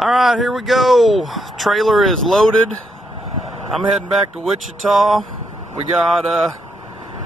All right, here we go. Trailer is loaded. I'm heading back to Wichita. We got uh,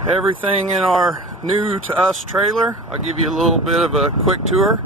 everything in our new to us trailer. I'll give you a little bit of a quick tour.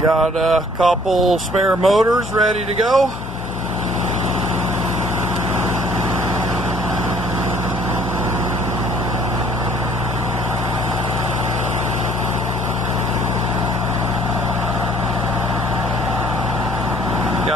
Got a couple spare motors ready to go.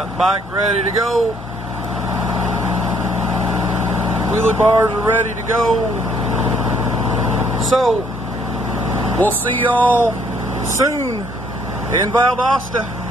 Got bike ready to go. Wheelie bars are ready to go. So, we'll see y'all soon in Valdosta.